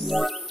Yeah.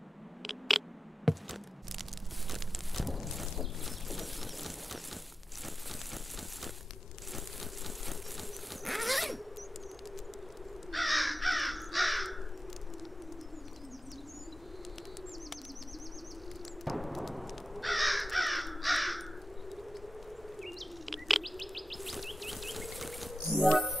Yeah.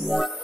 What?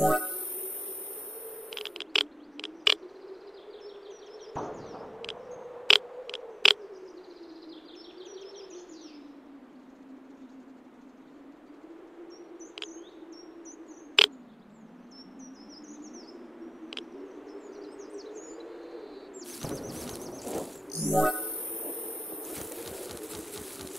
Bye.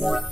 What?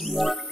Yeah.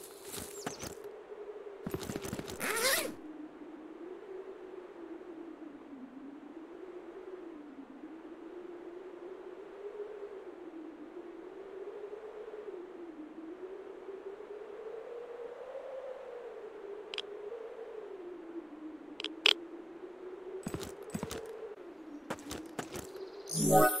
What?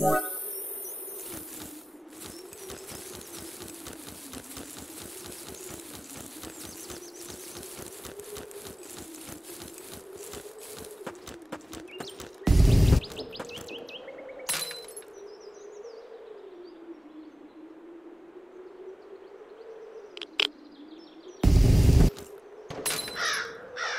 Bye.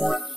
What?